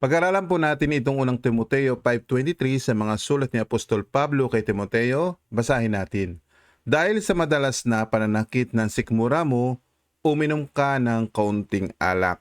Pag-aralan po natin itong unang Timoteo 5.23 sa mga sulat ni Apostol Pablo kay Timoteo, basahin natin. Dahil sa madalas na pananakit ng sikmura mo, uminom ka ng kaunting alak.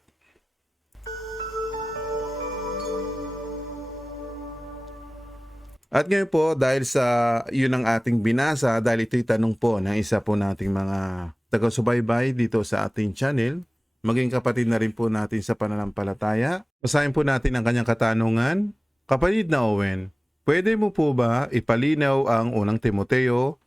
At ngayon po, dahil sa yun ang ating binasa, dahil ito'y tanong po ng isa po nating mga taga-subaybay dito sa ating channel, maging kapatid na rin po natin sa pananampalataya. Basahin po natin ang kanyang katanungan. Kapatid na Owen, pwede mo po ba ipalinaw ang unang Timoteo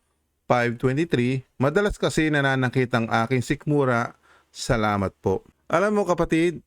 5.23? Madalas kasi nananakit ang aking sikmura. Salamat po. Alam mo kapatid,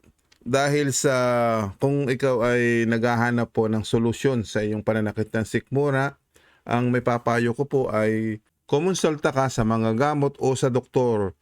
dahil sa kung ikaw ay naghahanap po ng solusyon sa iyong pananakit ng sikmura, ang may papayo ko po ay kumonsulta ka sa mga gamot o sa doktor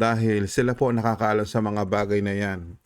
dahil sila po nakakaalam sa mga bagay na yan.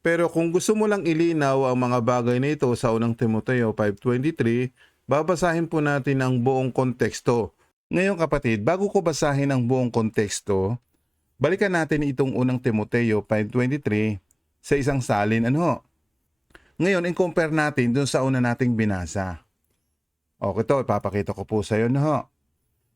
Pero kung gusto mo lang ilinaw ang mga bagay na ito sa unang Timoteo 5.23, babasahin po natin ang buong konteksto. Ngayon kapatid, bago ko basahin ang buong konteksto, balikan natin itong unang Timoteo 5.23 sa isang salin. Ano? Ngayon, i-compare natin dun sa una nating binasa. Okay to, ipapakita ko po sa iyo. No?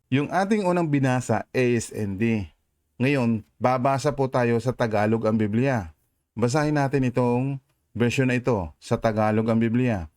Yung ating unang binasa, ASND. Ngayon, babasa po tayo sa Tagalog ang Biblia. Basahin natin itong version na ito sa Tagalog ang Biblia.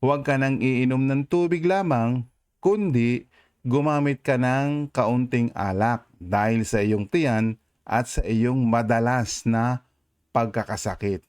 Huwag ka nang iinom ng tubig lamang, kundi gumamit ka ng kaunting alak dahil sa iyong tiyan at sa iyong madalas na pagkakasakit.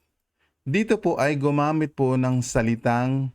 Dito po ay gumamit po ng salitang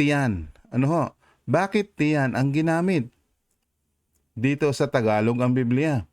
tiyan. Ano ho? Bakit tiyan ang ginamit? Dito sa Tagalog ang Biblia.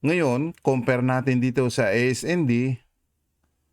Ngayon, compare natin dito sa ASND.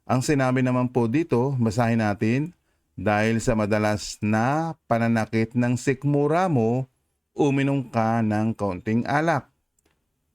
Ang sinabi naman po dito, basahin natin, dahil sa madalas na pananakit ng sikmura mo, uminom ka ng kaunting alak.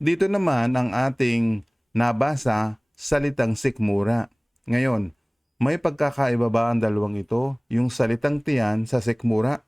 Dito naman ang ating nabasa, salitang sikmura. Ngayon, may pagkakaiba ba ang dalawang ito? Yung salitang tiyan sa sikmura?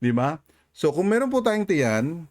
Di ba? So kung meron po tayong tiyan,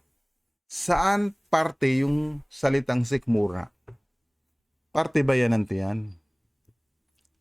saan parte yung salitang sikmura? Parte ba yan ng tiyan?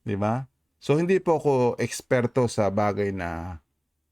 Di ba? So hindi po ako eksperto sa bagay na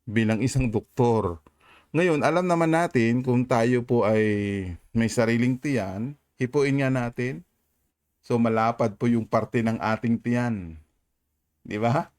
bilang isang doktor. Ngayon, alam naman natin kung tayo po ay may sariling tiyan, hipuin nga natin. So malapad po yung parte ng ating tiyan. Di ba?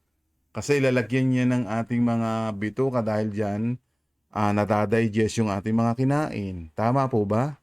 Kasi lalagyan niya ng ating mga bituka dahil dyan ah, nadadigest yung ating mga kinain. Tama po ba?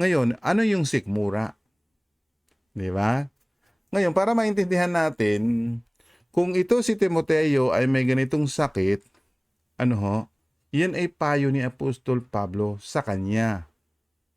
Ngayon, ano yung sikmura? Di ba? Ngayon, para maintindihan natin, kung ito si Timoteo ay may ganitong sakit, ano ho, yan ay payo ni Apostol Pablo sa kanya.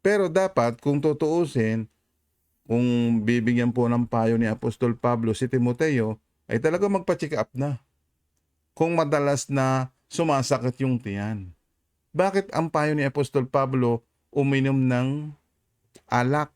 Pero dapat, kung tutuusin, kung bibigyan po ng payo ni Apostol Pablo si Timoteo, ay talaga magpa-check up na. Kung madalas na sumasakit yung tiyan. Bakit ang payo ni Apostol Pablo uminom ng alak?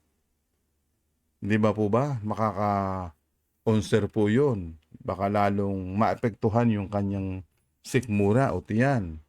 Di ba po ba? Makaka-onser po yun. Baka lalong maapektuhan yung kanyang sikmura o tiyan.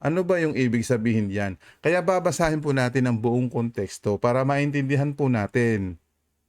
Ano ba yung ibig sabihin diyan? Kaya babasahin po natin ang buong konteksto para maintindihan po natin.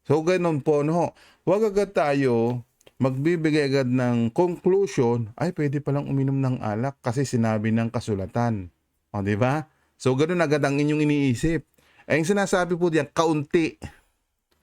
So ganun po no. Huwag agad tayo magbibigay agad ng conclusion, ay pwede palang uminom ng alak kasi sinabi ng kasulatan. O, di ba? So ganun agad ang inyong iniisip. Eh, yung sinasabi po diyan, kaunti.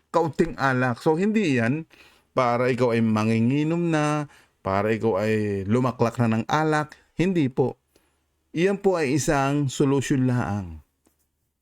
Kaunting alak. So hindi yan para ikaw ay manginginom na, para ikaw ay lumaklak na ng alak. Hindi po. Iyan po ay isang solusyon laang.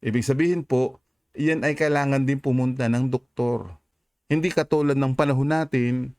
Ibig sabihin po, iyan ay kailangan din pumunta ng doktor. Hindi katulad ng panahon natin,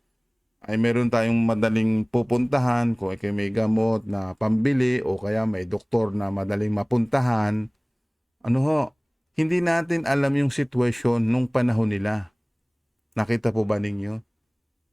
ay meron tayong madaling pupuntahan kung ikay may gamot na pambili o kaya may doktor na madaling mapuntahan. Ano ho, hindi natin alam yung sitwasyon nung panahon nila. Nakita po ba ninyo?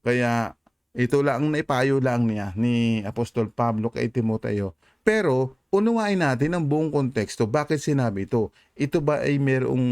Kaya ito lang ang naipayo lang niya ni Apostol Pablo kay Timoteo. Pero unawain natin ang buong konteksto. Bakit sinabi ito? Ito ba ay merong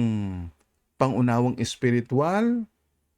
pangunawang espiritual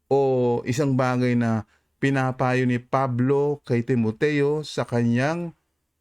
o isang bagay na pinapayo ni Pablo kay Timoteo sa kanyang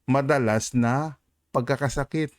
madalas na pagkakasakit?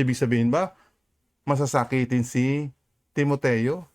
Ibig sabihin ba, masasakitin si Timoteo?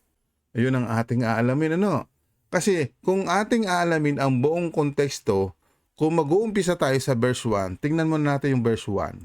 Ayun ang ating aalamin ano. Kasi kung ating aalamin ang buong konteksto, kung mag-uumpisa tayo sa verse 1, tingnan muna natin yung verse 1.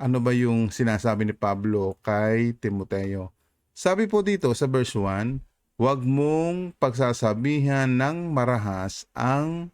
Ano ba yung sinasabi ni Pablo kay Timoteo? Sabi po dito sa verse 1, huwag mong pagsasabihan ng marahas ang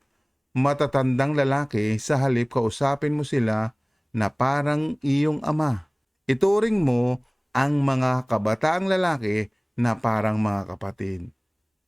matatandang lalaki sa halip kausapin mo sila na parang iyong ama. Ituring mo ang mga kabataang lalaki na parang mga kapatid.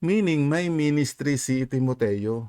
Meaning may ministry si Timoteo.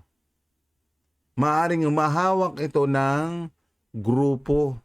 Maaring umahawak ito ng grupo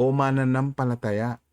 o mananampalataya.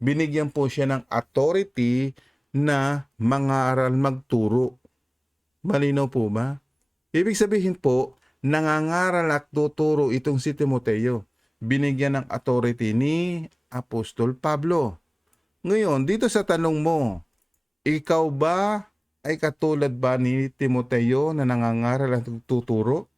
Binigyan po siya ng authority na mangaral magturo. Malinaw po ba? Ibig sabihin po, nangangaral at tuturo itong si Timoteo. Binigyan ng authority ni Apostol Pablo. Ngayon, dito sa tanong mo, ikaw ba ay katulad ba ni Timoteo na nangangaral at tuturo?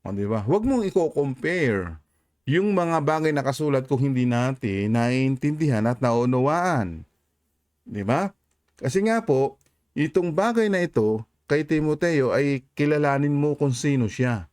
O, di ba? Huwag mong i-compare yung mga bagay na kasulat kung hindi natin naiintindihan at naunawaan. Di ba? Kasi nga po, itong bagay na ito kay Timoteo ay kilalanin mo kung sino siya.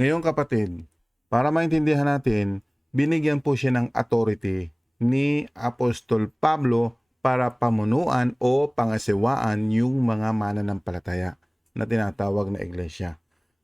Ngayon kapatid, para maintindihan natin, binigyan po siya ng authority ni Apostol Pablo para pamunuan o pangasiwaan yung mga mananampalataya na tinatawag na iglesia.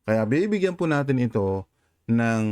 Kaya bibigyan po natin ito ng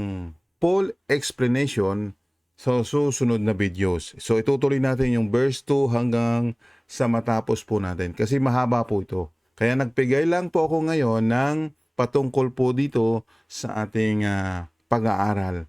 full explanation sa susunod na videos. So itutuloy natin yung verse 2 hanggang sa matapos po natin kasi mahaba po ito. Kaya nagpigay lang po ako ngayon ng patungkol po dito sa ating ah, pag-aaral.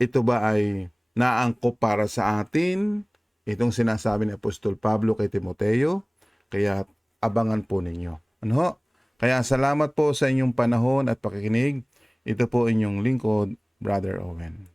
Ito ba ay naangkop para sa atin? Itong sinasabi ni Apostol Pablo kay Timoteo. Kaya abangan po ninyo. Ano? Kaya salamat po sa inyong panahon at pakikinig. Ito po inyong lingkod, Brother Owen.